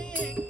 Hey.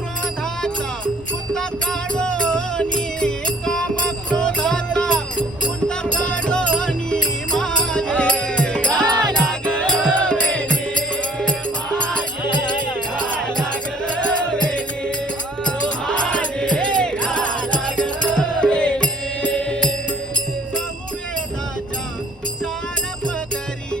चार पदरी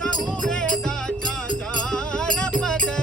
चहुवेदाच्या चार पदरी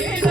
Amen.